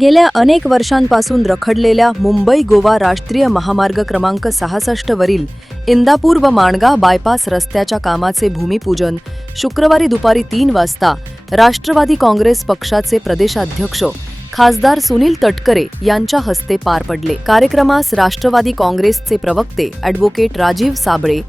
गेल्या अनेक वर्षांपासून रखडलेल्या मुंबई गोवा राष्ट्रीय महामार्ग क्रमांक सहासष्ट वरील इंदापूर व माणगाव बायपास रस्त्याच्या कामाचे भूमिपूजन शुक्रवारी दुपारी तीन वाजता राष्ट्रवादी काँग्रेस पक्षाचे प्रदेशाध्यक्ष खासदार सुनील तटकरे यांच्या हस्ते पार पडले. कार्यक्रमास राष्ट्रवादी काँग्रेसचे प्रवक्ते ॲडव्होकेट राजीव साबळे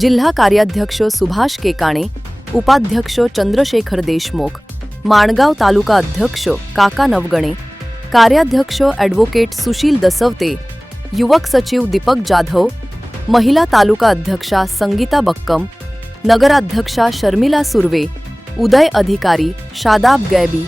जिल्हा कार्याध्यक्ष सुभाष केकाणे उपाध्यक्ष चंद्रशेखर देशमुख माणगाव तालुका अध्यक्ष काका नवगणे कार्याध्यक्ष ॲडव्होकेट सुशील दसवते युवक सचिव दीपक जाधव महिला तालुका अध्यक्षा संगीता बक्कम नगराध्यक्षा शर्मिला सुर्वे उदय अधिकारी शादाब गैबी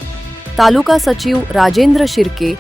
तालुका सचिव राजेंद्र शिर्के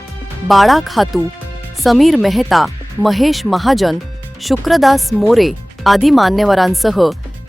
बाळा खातू समीर मेहता महेश महाजन शुक्रदास मोरे आदी मान्यवरांसह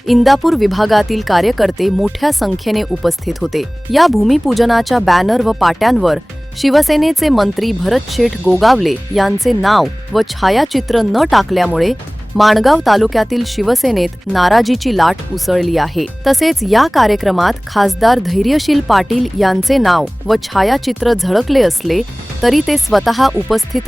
इंदापूर विभागातील कार्यकर्ते मोठ्या संख्येने उपस्थित होते. या भूमिपूजनाच्या बॅनर व पाट्यांवर शिवसेनेचे मंत्री भरत शेठ गोगावले यांचे नाव व छायाचित्र न टाकल्यामुळे माणगाव तालुक्यातील शिवसेनेत नाराजीची लाट उसळली आहे. तसेच या कार्यक्रमात खासदार धैर्यशील पाटील यांचे नाव व छायाचित्र झळकले असले तरी ते स्वतः उपस्थित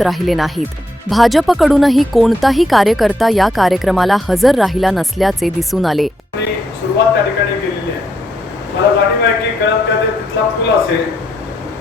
राहिले नाहीत. भाजपकडूनही कोणताही कार्यकर्ता या कार्यक्रमाला हजर राहिला नसल्याचे दिसून आले. सुरुवात त्या ठिकाणी केलेली आहे. मला जाणीव आहे की कळत तिथला पूल असेल.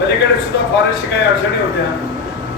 पलीकडे सुद्धा फारशी काही अडचणी होत्या.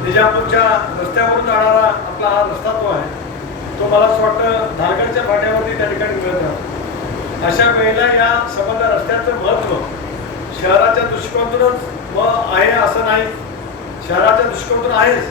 निजापूरच्या रस्त्यावरून जाणारा आपला हा रस्ता तो आहे तो मला असं वाटतं धारगडच्या फाट्यावरती त्या ठिकाणी मिळत राहतो. अशा वेळेला या संबंध रस्त्याचं महत्त्व शहराच्या दृष्टिकोनातूनच व आहे असं नाही. शहराच्या दृष्टिकोनातून आहेच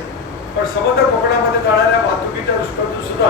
पण समुद्र कोकणामध्ये जाणाऱ्या वाहतुकीच्या दृष्टिकोनातून सुद्धा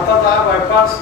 आता हा बायपास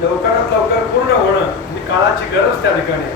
लवकरात लवकर पूर्ण होणं ही काळाची गरज त्या ठिकाणी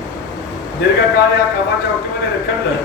दीर्घकाळ या कामाच्या वतीमध्ये रेखडलं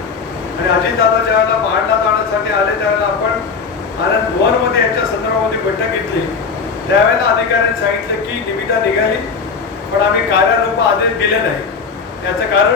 आणि अजितदादा ज्यावेळेला महाडला जाण्यासाठी आले त्यावेळेला आपण आनंद भवनमध्ये याच्या संदर्भामध्ये बैठक घेतली. त्यावेळेला अधिकाऱ्यांनी सांगितलं की निविदा निघाली पण आम्ही कार्यारूप आदेश दिले नाही. याचं कारण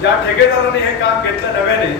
ज्या ठेकेदाराने हे काम घेतलं नव्याने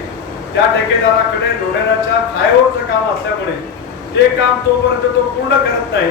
त्या ठेकेदाराकडे लोणेराच्या फ्लायओव्हरचं काम असल्यामुळे ते काम तोपर्यंत तो पूर्ण करत नाही.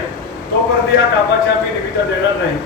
तोपर्यंत या कामाची आम्ही निविदा देणार नाही.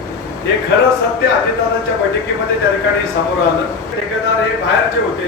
हे खरं सत्य अजितदादांच्या बैठकीमध्ये त्या ठिकाणी समोर आलं. ठेकेदार हे बाहेरचे होते.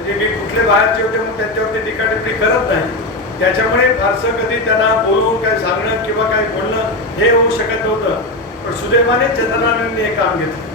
म्हणजे मी कुठले बाहेरचे होते मग त्यांच्यावरती टीका टिप्पणी करत नाही. त्याच्यामुळे फारसं कधी त्यांना बोलून काय सांगणं किंवा काय बोलणं हे होऊ शकत नव्हतं. पण सुदैवाने चंद्रनारायणनी हे काम घेतलं.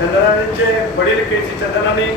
चंद्रनारायणचे वडील के सी चंद्रनानी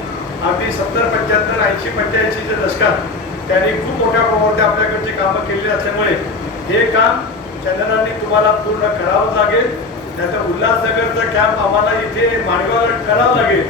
अगदी सत्तर पंच्याहत्तर ऐंशी पंच्याऐंशीच्या दशकात त्यांनी खूप मोठ्या प्रमाणात आपल्याकडची कामं केलेली असल्यामुळे हे काम चंद्रनारायणी तुम्हाला पूर्ण करावं लागेल. त्याचं उल्हासनगरचं कॅम्प आम्हाला इथे माणगावला करावं लागेल.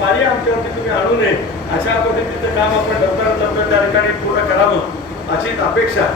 पाळी आमच्यावरती तुम्ही आणू नये. अशा पद्धतीचं काम आपण लवकरात लवकर त्या ठिकाणी पूर्ण करावं. अशीच अपेक्षा.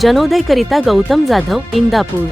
जनोदयकरिता गौतम जाधव इंदापूर.